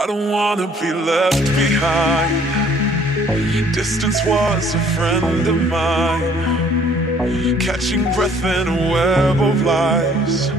I don't wanna be left behind. Distance was a friend of mine. Catching breath in a web of lies.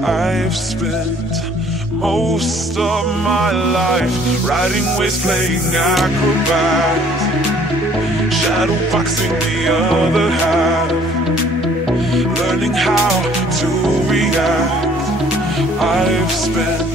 I've spent most of my life riding waves, playing acrobat. Shadow boxing the other half. Learning how to react. I've spent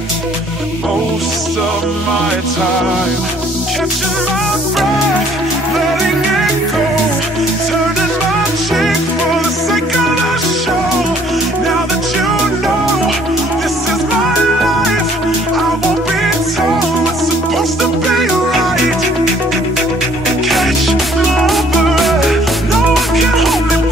my time, catching my breath.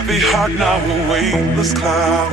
heavy heart, now a weightless cloud.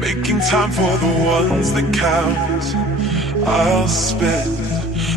Making time for the ones that count. I'll spend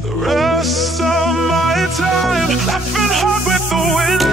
the rest of my time laughing hard with the wind.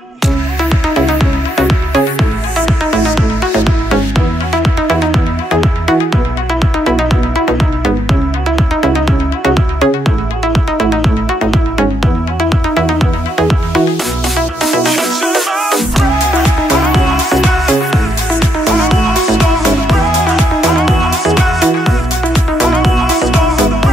Yeah.